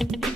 thank you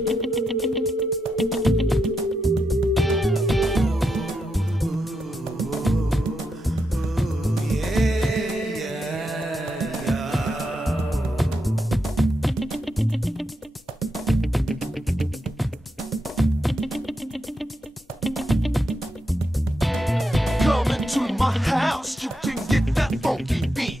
to my house, you can get that funky beat.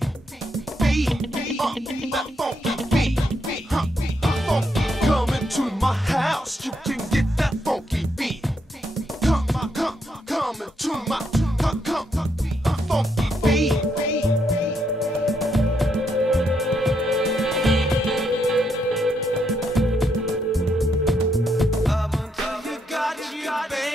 Beat, beat, uh, that funky